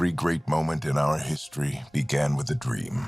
Every great moment in our history began with a dream.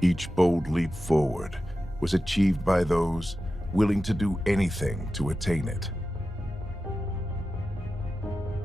Each bold leap forward was achieved by those willing to do anything to attain it.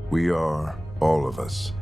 We are, all of us,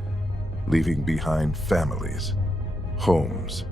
leaving behind families, homes,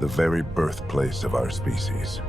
the very birthplace of our species.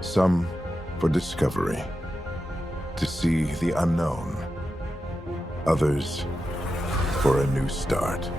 Some for discovery, to see the unknown. Others for a new start.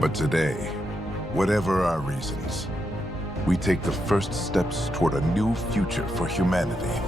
But today, whatever our reasons, we take the first steps toward a new future for humanity.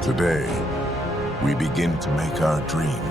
Today, we begin to make our dream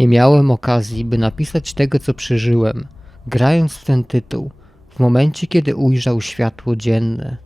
Nie miałem okazji, by napisać tego, co przeżyłem, grając w ten tytuł, w momencie, kiedy ujrzał światło dzienne.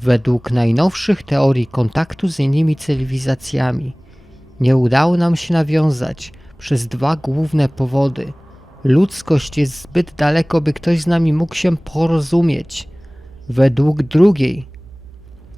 Według najnowszych teorii kontaktu z innymi cywilizacjami, nie udało nam się nawiązać przez dwa główne powody. Ludzkość jest zbyt daleko, by ktoś z nami mógł się porozumieć. Według drugiej,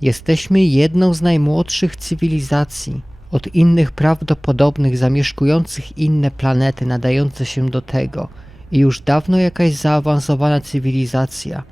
jesteśmy jedną z najmłodszych cywilizacji od innych prawdopodobnych zamieszkujących inne planety nadające się do tego i już dawno jakaś zaawansowana cywilizacja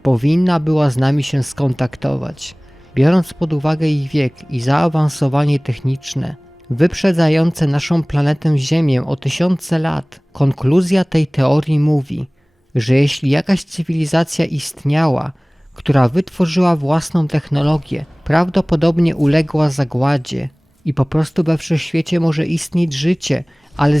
powinna była z nami się skontaktować. Biorąc pod uwagę ich wiek i zaawansowanie techniczne, wyprzedzające naszą planetę Ziemię o tysiące lat, konkluzja tej teorii mówi, że jeśli jakaś cywilizacja istniała, która wytworzyła własną technologię, prawdopodobnie uległa zagładzie i po prostu we wszechświecie może istnieć życie, ale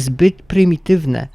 zbyt prymitywne,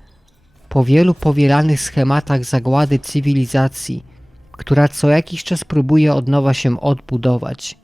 po wielu powielanych schematach zagłady cywilizacji, która co jakiś czas próbuje od nowa się odbudować,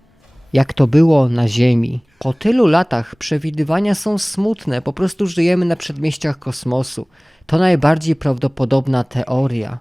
jak to było na Ziemi. Po tylu latach przewidywania są smutne, po prostu żyjemy na przedmieściach kosmosu. To najbardziej prawdopodobna teoria.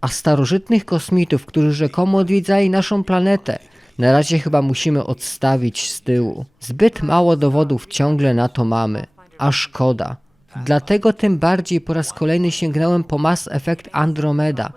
A starożytnych kosmitów, którzy rzekomo odwiedzali naszą planetę, na razie chyba musimy odstawić z tyłu. Zbyt mało dowodów ciągle na to mamy, a szkoda. Dlatego tym bardziej po raz kolejny sięgnąłem po Mass Effect Andromeda,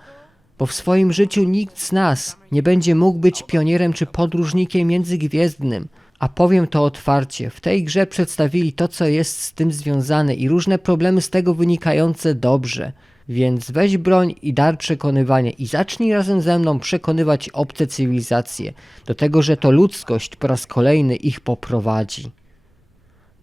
bo w swoim życiu nikt z nas nie będzie mógł być pionierem czy podróżnikiem międzygwiezdnym. A powiem to otwarcie, w tej grze przedstawili to, co jest z tym związane i różne problemy z tego wynikające dobrze. Więc weź broń i dar przekonywania i zacznij razem ze mną przekonywać obce cywilizacje do tego, że to ludzkość po raz kolejny ich poprowadzi.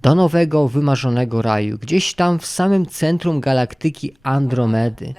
Do nowego, wymarzonego raju, gdzieś tam w samym centrum galaktyki Andromedy.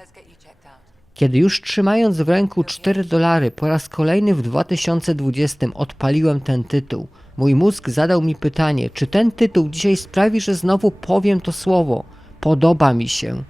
Kiedy już trzymając w ręku 4 dolary po raz kolejny w 2020 odpaliłem ten tytuł, mój mózg zadał mi pytanie, czy ten tytuł dzisiaj sprawi, że znowu powiem to słowo. Podoba mi się.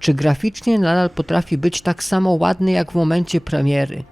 Czy graficznie nadal potrafi być tak samo ładny jak w momencie premiery?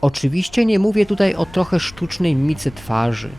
Oczywiście nie mówię tutaj o trochę sztucznej mimice twarzy,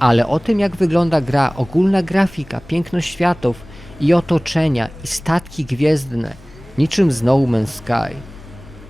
ale o tym jak wygląda gra, ogólna grafika, piękność światów i otoczenia i statki gwiezdne, niczym z No Man's Sky.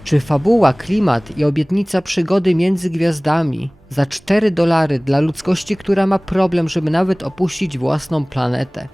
Czy fabuła, klimat i obietnica przygody między gwiazdami za 4 dolary dla ludzkości, która ma problem, żeby nawet opuścić własną planetę,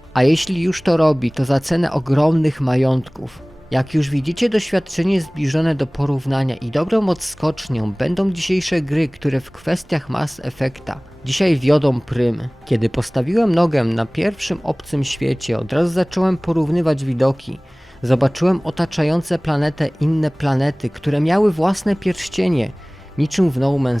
a jeśli już to robi, to za cenę ogromnych majątków. Jak już widzicie, doświadczenie zbliżone do porównania i dobrą odskocznią będą dzisiejsze gry, które w kwestiach Mass Effecta dzisiaj wiodą prym. Kiedy postawiłem nogę na pierwszym obcym świecie, od razu zacząłem porównywać widoki. Zobaczyłem otaczające planetę inne planety, które miały własne pierścienie, niczym w No Man's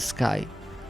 Sky.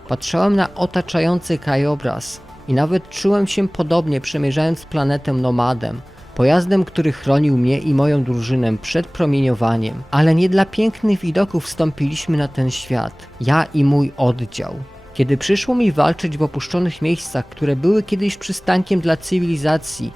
Patrzyłem na otaczający krajobraz, i nawet czułem się podobnie przemierzając planetę nomadem, pojazdem, który chronił mnie i moją drużynę przed promieniowaniem. Ale nie dla pięknych widoków wstąpiliśmy na ten świat, ja i mój oddział. Kiedy przyszło mi walczyć w opuszczonych miejscach, które były kiedyś przystankiem dla cywilizacji,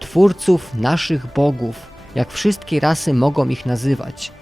twórców naszych bogów, jak wszystkie rasy mogą ich nazywać.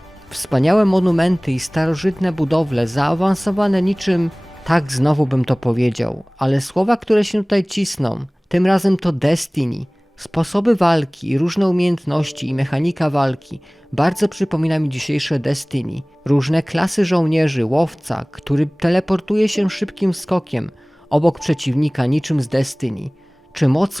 Wspaniałe monumenty i starożytne budowle, zaawansowane niczym Tak, znowu bym to powiedział, ale słowa, które się tutaj cisną, tym razem to Destiny. Sposoby walki, różne umiejętności i mechanika walki bardzo przypomina mi dzisiejsze Destiny. Różne klasy żołnierzy, łowca, który teleportuje się szybkim skokiem obok przeciwnika niczym z Destiny. Czy moc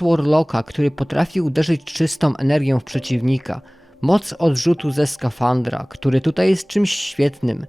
Warlocka, który potrafi uderzyć czystą energią w przeciwnika. Moc odrzutu ze skafandra, który tutaj jest czymś świetnym.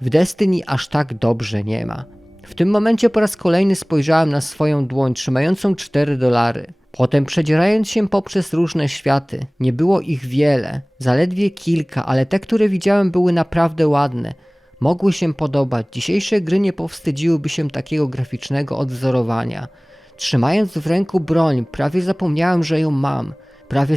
W Destiny aż tak dobrze nie ma. W tym momencie po raz kolejny spojrzałem na swoją dłoń trzymającą 4 dolary. Potem przedzierając się poprzez różne światy, nie było ich wiele, zaledwie kilka, ale te, które widziałem były naprawdę ładne. Mogły się podobać, dzisiejsze gry nie powstydziłyby się takiego graficznego odwzorowania. Trzymając w ręku broń, prawie zapomniałem, że ją mam. Prawie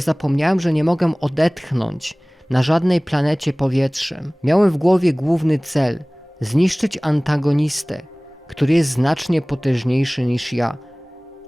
zapomniałem, że nie mogę odetchnąć na żadnej planecie powietrzem. Miałem w głowie główny cel zniszczyć antagonistę, który jest znacznie potężniejszy niż ja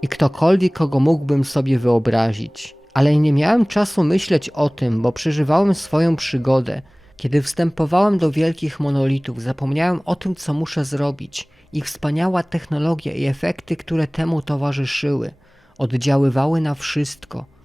i ktokolwiek, kogo mógłbym sobie wyobrazić. Ale nie miałem czasu myśleć o tym, bo przeżywałem swoją przygodę. Kiedy wstępowałem do wielkich monolitów, zapomniałem o tym, co muszę zrobić. Ich wspaniała technologia i efekty, które temu towarzyszyły, oddziaływały na wszystko.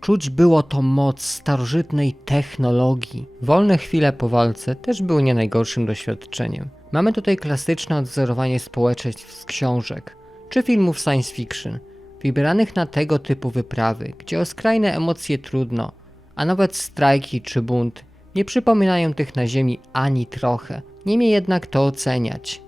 Czuć było to moc starożytnej technologii. Wolne chwile po walce też były nie najgorszym doświadczeniem. Mamy tutaj klasyczne odzorowanie społeczeństw z książek czy filmów science fiction, wybieranych na tego typu wyprawy, gdzie o skrajne emocje trudno, a nawet strajki czy bunt nie przypominają tych na Ziemi ani trochę. Niemniej jednak to oceniać.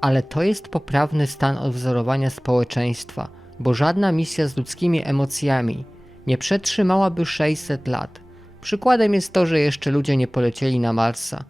Ale to jest poprawny stan odwzorowania społeczeństwa, bo żadna misja z ludzkimi emocjami nie przetrzymałaby 600 lat. Przykładem jest to, że jeszcze ludzie nie polecieli na Marsa,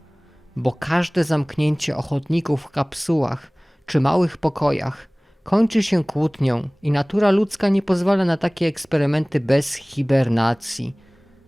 bo każde zamknięcie ochotników w kapsułach czy małych pokojach kończy się kłótnią i natura ludzka nie pozwala na takie eksperymenty bez hibernacji,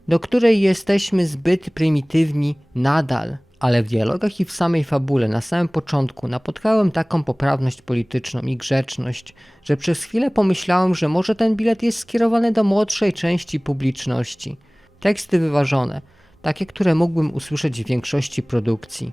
do której jesteśmy zbyt prymitywni nadal. Ale w dialogach i w samej fabule na samym początku napotkałem taką poprawność polityczną i grzeczność, że przez chwilę pomyślałem, że może ten bilet jest skierowany do młodszej części publiczności. Teksty wyważone, takie, które mógłbym usłyszeć w większości produkcji,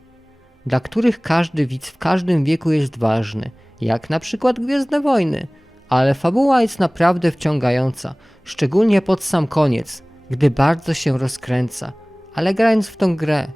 dla których każdy widz w każdym wieku jest ważny, jak na przykład Gwiezdne Wojny. Ale fabuła jest naprawdę wciągająca, szczególnie pod sam koniec, gdy bardzo się rozkręca. Ale grając w tą grę,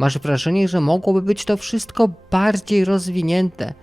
masz wrażenie, że mogłoby być to wszystko bardziej rozwinięte.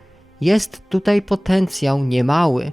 Jest tutaj potencjał niemały.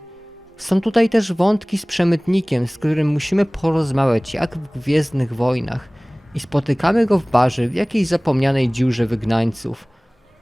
Są tutaj też wątki z przemytnikiem, z którym musimy porozmawiać, jak w Gwiezdnych Wojnach. I spotykamy go w barze w jakiejś zapomnianej dziurze wygnańców.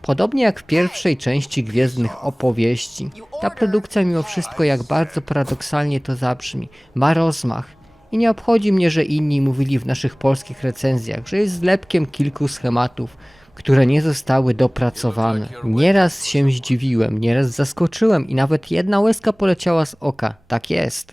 Podobnie jak w pierwszej części Gwiezdnych Opowieści, ta produkcja mimo wszystko jak bardzo paradoksalnie to zabrzmi, ma rozmach. I nie obchodzi mnie, że inni mówili w naszych polskich recenzjach, że jest zlepkiem kilku schematów, które nie zostały dopracowane. Nieraz się zdziwiłem, nieraz zaskoczyłem i nawet jedna łezka poleciała z oka. Tak jest.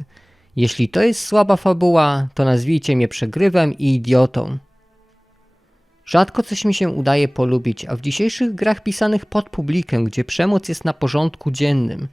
Jeśli to jest słaba fabuła, to nazwijcie mnie przegrywem i idiotą. Rzadko coś mi się udaje polubić, a w dzisiejszych grach pisanych pod publikę, gdzie przemoc jest na porządku dziennym.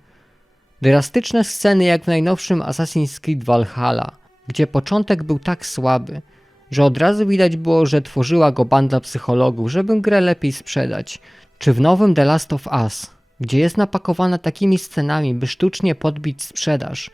Drastyczne sceny jak w najnowszym Assassin's Creed Valhalla, gdzie początek był tak słaby, że od razu widać było, że tworzyła go banda psychologów, żeby grę lepiej sprzedać. Czy w nowym The Last of Us, gdzie jest napakowana takimi scenami, by sztucznie podbić sprzedaż.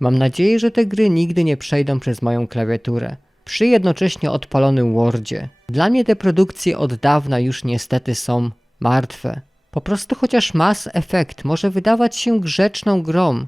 Mam nadzieję, że te gry nigdy nie przejdą przez moją klawiaturę przy jednocześnie odpalonym Wordzie. Dla mnie te produkcje od dawna już niestety są martwe. Po prostu chociaż Mass Effect może wydawać się grzeczną grą,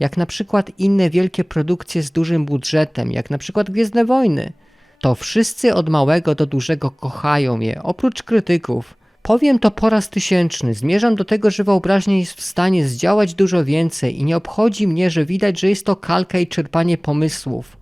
jak na przykład inne wielkie produkcje z dużym budżetem, jak na przykład Gwiezdne Wojny, to wszyscy od małego do dużego kochają je, oprócz krytyków. Powiem to po raz tysięczny, zmierzam do tego, że wyobraźnia jest w stanie zdziałać dużo więcej i nie obchodzi mnie, że widać, że jest to kalka i czerpanie pomysłów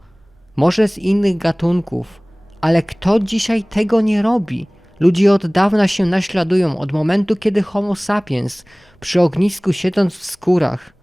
może z innych gatunków, ale kto dzisiaj tego nie robi? Ludzie od dawna się naśladują od momentu, kiedy Homo sapiens przy ognisku siedząc w skórach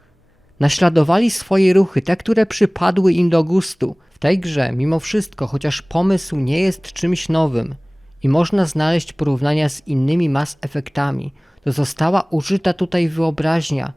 naśladowali swoje ruchy, te, które przypadły im do gustu. W tej grze, mimo wszystko, chociaż pomysł nie jest czymś nowym i można znaleźć porównania z innymi Mass Effectami, to została użyta tutaj wyobraźnia,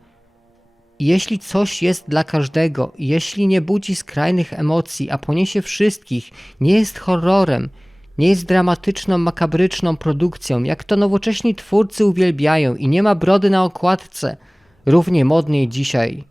jeśli coś jest dla każdego, jeśli nie budzi skrajnych emocji, a poniesie wszystkich, nie jest horrorem, Nie jest dramatyczną, makabryczną produkcją, jak to nowocześni twórcy uwielbiają i nie ma brody na okładce, równie modnej dzisiaj.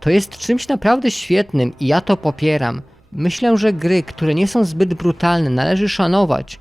To jest czymś naprawdę świetnym i ja to popieram. Myślę, że gry, które nie są zbyt brutalne, należy szanować,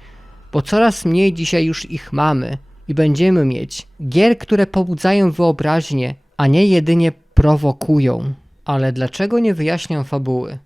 bo coraz mniej dzisiaj już ich mamy i będziemy mieć. Gier, które pobudzają wyobraźnię, a nie jedynie prowokują. Ale dlaczego nie wyjaśniam fabuły?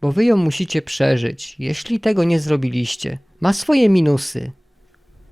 Bo wy ją musicie przeżyć, jeśli tego nie zrobiliście. Ma swoje minusy.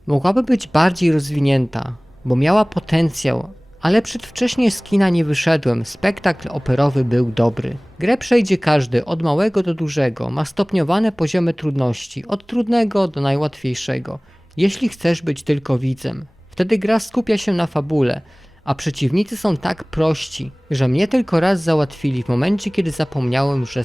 Mogłaby być bardziej rozwinięta, bo miała potencjał, ale przedwcześnie z kina nie wyszedłem, spektakl operowy był dobry. Grę przejdzie każdy, od małego do dużego, ma stopniowane poziomy trudności, od trudnego do najłatwiejszego. Jeśli chcesz być tylko widzem, wtedy gra skupia się na fabule, a przeciwnicy są tak prości, że mnie tylko raz załatwili w momencie, kiedy zapomniałem, że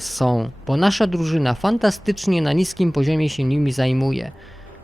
są, bo nasza drużyna fantastycznie na niskim poziomie się nimi zajmuje,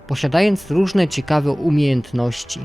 posiadając różne ciekawe umiejętności.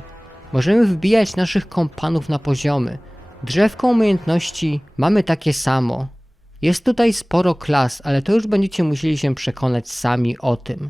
Możemy wbijać naszych kompanów na poziomy. Drzewko umiejętności mamy takie samo. Jest tutaj sporo klas, ale to już będziecie musieli się przekonać sami o tym.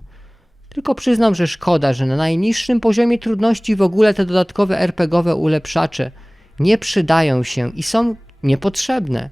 Tylko przyznam, że szkoda, że na najniższym poziomie trudności w ogóle te dodatkowe RPGowe ulepszacze nie przydają się i są niepotrzebne.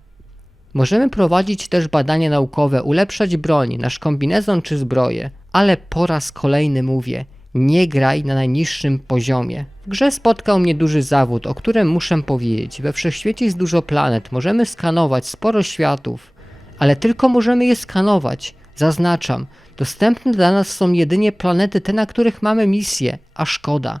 Możemy prowadzić też badania naukowe, ulepszać broń, nasz kombinezon czy zbroję, ale po raz kolejny mówię, nie graj na najniższym poziomie. Grze spotkał mnie duży zawód, o którym muszę powiedzieć. We wszechświecie jest dużo planet, możemy skanować sporo światów, ale tylko możemy je skanować. Zaznaczam, dostępne dla nas są jedynie planety te, na których mamy misję, a szkoda.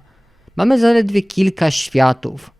Mamy zaledwie kilka światów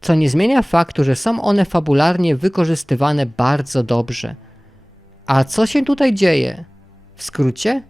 co nie zmienia faktu, że są one fabularnie wykorzystywane bardzo dobrze. A co się tutaj dzieje? W skrócie?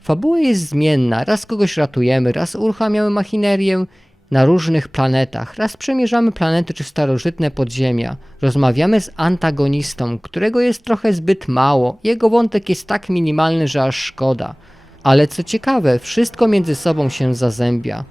Fabuła jest zmienna, raz kogoś ratujemy, raz uruchamiamy machinerię na różnych planetach, raz przemierzamy planety czy starożytne podziemia, rozmawiamy z antagonistą, którego jest trochę zbyt mało, jego wątek jest tak minimalny, że aż szkoda. Ale co ciekawe, wszystko między sobą się zazębia.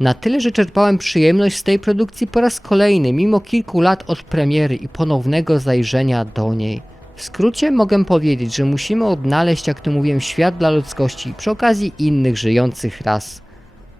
Na tyle, że czerpałem przyjemność z tej produkcji po raz kolejny, mimo kilku lat od premiery i ponownego zajrzenia do niej. W skrócie mogę powiedzieć, że musimy odnaleźć, jak to mówiłem, świat dla ludzkości przy okazji innych żyjących ras,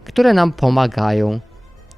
które nam pomagają.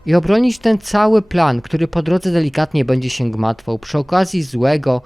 I obronić ten cały plan, który po drodze delikatnie będzie się gmatwał przy okazji złego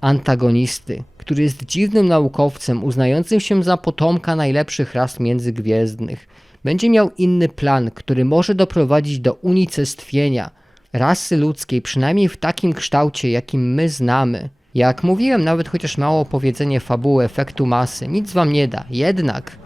antagonisty, który jest dziwnym naukowcem uznającym się za potomka najlepszych ras międzygwiezdnych będzie miał inny plan, który może doprowadzić do unicestwienia rasy ludzkiej, przynajmniej w takim kształcie, jakim my znamy. Jak mówiłem, nawet chociaż mało opowiedzenie fabuły efektu masy nic wam nie da, jednak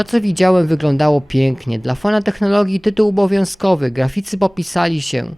to co widziałem wyglądało pięknie. Dla fana technologii tytuł obowiązkowy, graficy popisali się.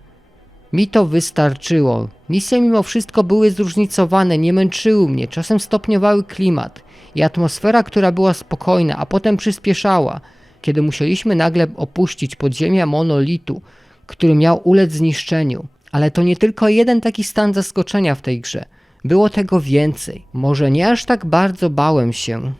Mi to wystarczyło. Misje mimo wszystko były zróżnicowane, nie męczyły mnie, czasem stopniowały klimat i atmosfera, która była spokojna, a potem przyspieszała, kiedy musieliśmy nagle opuścić podziemia monolitu, który miał ulec zniszczeniu. Ale to nie tylko jeden taki stan zaskoczenia w tej grze. Było tego więcej. Może nie aż tak bardzo bałem się.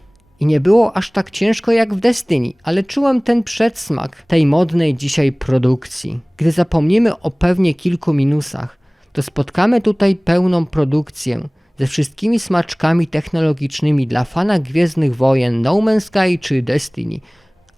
I nie było aż tak ciężko jak w Destiny, ale czułem ten przedsmak tej modnej dzisiaj produkcji. Gdy zapomnimy o pewnie kilku minusach, to spotkamy tutaj pełną produkcję, ze wszystkimi smaczkami technologicznymi dla fana Gwiezdnych Wojen, No Man's Sky czy Destiny,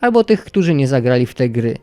albo tych, którzy nie zagrali w te gry.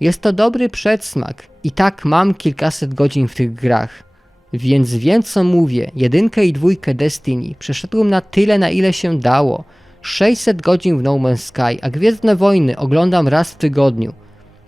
Jest to dobry przedsmak i tak mam kilkaset godzin w tych grach. Więc wiem co mówię, jedynkę i dwójkę Destiny przeszedłem na tyle na ile się dało. 600 godzin w No Man's Sky, a Gwiezdne Wojny oglądam raz w tygodniu.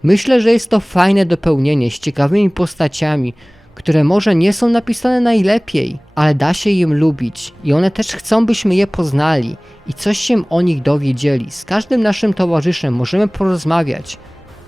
Myślę, że jest to fajne dopełnienie z ciekawymi postaciami, które może nie są napisane najlepiej, ale da się im lubić i one też chcą, byśmy je poznali i coś się o nich dowiedzieli. Z każdym naszym towarzyszem możemy porozmawiać,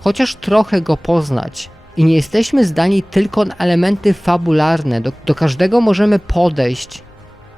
chociaż trochę go poznać. I nie jesteśmy zdani tylko na elementy fabularne, do, do każdego możemy podejść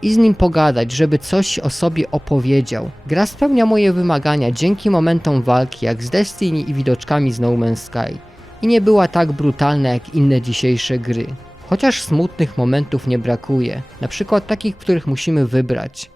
i z nim pogadać, żeby coś o sobie opowiedział. Gra spełnia moje wymagania dzięki momentom walki, jak z Destiny i widoczkami z No Man's Sky i nie była tak brutalna jak inne dzisiejsze gry. Chociaż smutnych momentów nie brakuje, na przykład takich, których musimy wybrać.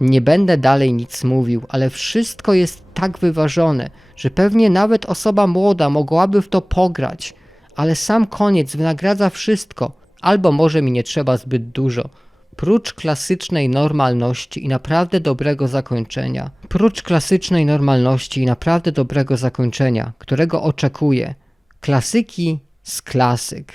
Nie będę dalej nic mówił, ale wszystko jest tak wyważone, że pewnie nawet osoba młoda mogłaby w to pograć, ale sam koniec wynagradza wszystko, albo może mi nie trzeba zbyt dużo. Prócz klasycznej normalności i naprawdę dobrego zakończenia, prócz klasycznej normalności i naprawdę dobrego zakończenia, którego oczekuję, klasyki z klasyk.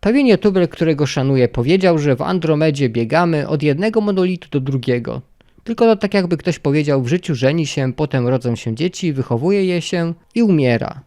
Pewien youtuber, którego szanuję, powiedział, że w Andromedzie biegamy od jednego monolitu do drugiego. Tylko to tak jakby ktoś powiedział, w życiu żeni się, potem rodzą się dzieci, wychowuje je się i umiera.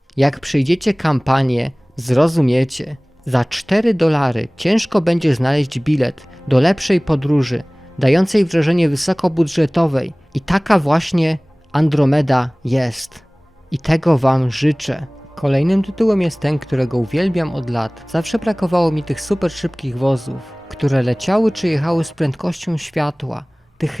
Jak przejdziecie kampanię, zrozumiecie. Za 4 dolary ciężko będzie znaleźć bilet do lepszej podróży, dającej wrażenie wysokobudżetowej. I taka właśnie Andromeda jest. I tego Wam życzę. Kolejnym tytułem jest ten, którego uwielbiam od lat. Zawsze brakowało mi tych super szybkich wozów, które leciały czy jechały z prędkością światła. Tych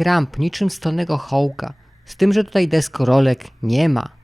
ramp niczym stolnego hołka. Z tym, że tutaj deskorolek nie ma.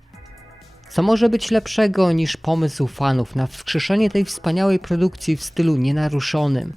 Co może być lepszego niż pomysł fanów na wskrzeszenie tej wspaniałej produkcji w stylu nienaruszonym,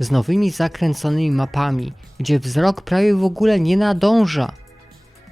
z nowymi zakręconymi mapami, gdzie wzrok prawie w ogóle nie nadąża.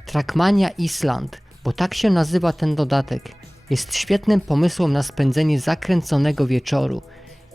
Trackmania Island, bo tak się nazywa ten dodatek, jest świetnym pomysłem na spędzenie zakręconego wieczoru.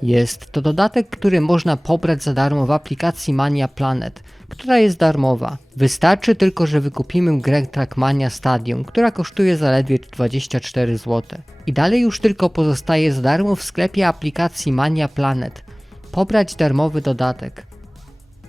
Jest to dodatek, który można pobrać za darmo w aplikacji Mania Planet, która jest darmowa. Wystarczy tylko, że wykupimy grę Trackmania Stadium, która kosztuje zaledwie 24 zł. I dalej już tylko pozostaje za darmo w sklepie aplikacji Mania Planet pobrać darmowy dodatek.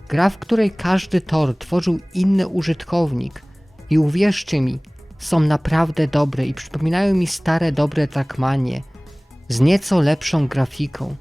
Gra, w której każdy tor tworzył inny użytkownik. I uwierzcie mi, są naprawdę dobre i przypominają mi stare dobre Trackmanie z nieco lepszą grafiką.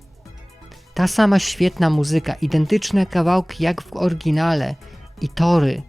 Ta sama świetna muzyka, identyczne kawałki jak w oryginale i tory.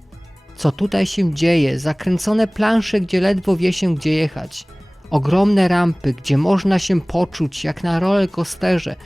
Co tutaj się dzieje? Zakręcone plansze, gdzie ledwo wie się gdzie jechać. Ogromne rampy, gdzie można się poczuć jak na rollercoasterze.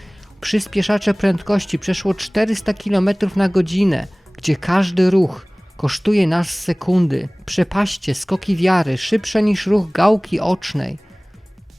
Przyspieszacze prędkości przeszło 400 km na godzinę, gdzie każdy ruch kosztuje nas sekundy. Przepaście, skoki wiary, szybsze niż ruch gałki ocznej.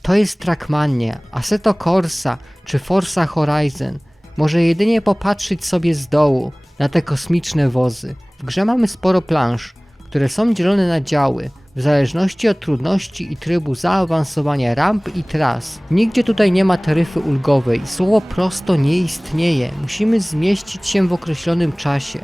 To jest Trackmania, Assetto Corsa czy Forza Horizon. Może jedynie popatrzeć sobie z dołu na te kosmiczne wozy. W grze mamy sporo plansz, które są dzielone na działy, w zależności od trudności i trybu zaawansowania ramp i tras. Nigdzie tutaj nie ma taryfy ulgowej, słowo prosto nie istnieje. Musimy zmieścić się w określonym czasie,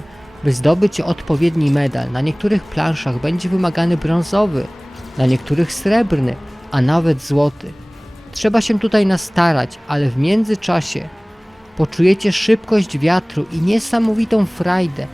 by zdobyć odpowiedni medal. Na niektórych planszach będzie wymagany brązowy, na niektórych srebrny, a nawet złoty. Trzeba się tutaj nastarać, ale w międzyczasie poczujecie szybkość wiatru i niesamowitą frajdę.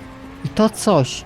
I to coś,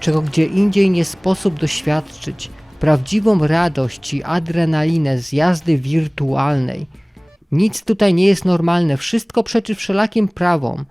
czego gdzie indziej nie sposób doświadczyć. Prawdziwą radość i adrenalinę z jazdy wirtualnej. Nic tutaj nie jest normalne, wszystko przeczy wszelakim prawom,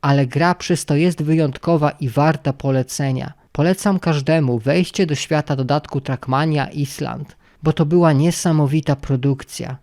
ale gra przez to jest wyjątkowa i warta polecenia. Polecam każdemu wejście do świata dodatku Trackmania Island, bo to była niesamowita produkcja.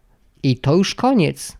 I to już koniec.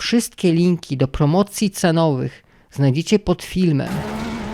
Wszystkie linki do promocji cenowych znajdziecie pod filmem.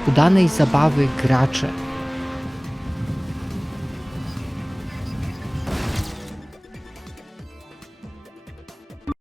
Udanej zabawy gracze.